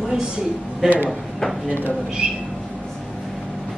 moj si delo nedovršeno.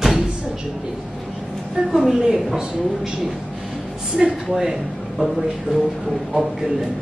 Pisat ću ti, tako mi lijepo zvuči, sve tvoje od mojih ruku obgrljene,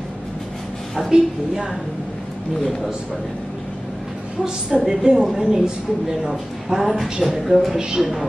a biti ja nije dozvoljeno. Ostade deo mene izgubljeno, parče nedovršeno,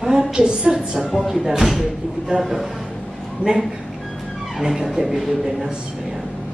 parče srca pokidaš koje ti dado, neka, neka tebi bude nasmejano.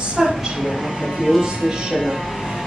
Svačija neka ti je uslišena,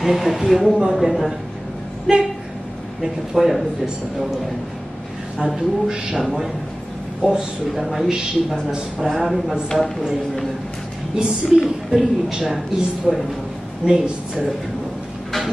neka ti je umodena, neka, neka tvoja bude zadovoljena. A duša moja, osudama išibana s pravima zaplenjena, i svih priča izdvojeno, neiscrpno,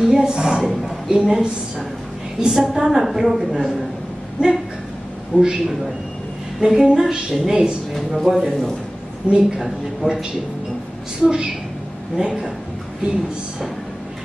i jesen, i nesan, i satana prognana, neka uživaj, neka i naše neizmjerno voljeno nikad ne počinimo. Slušaj, neka pisa,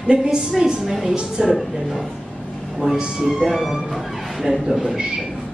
neka je sve iz mene iscrpljeno, moje si delo nedovršeno.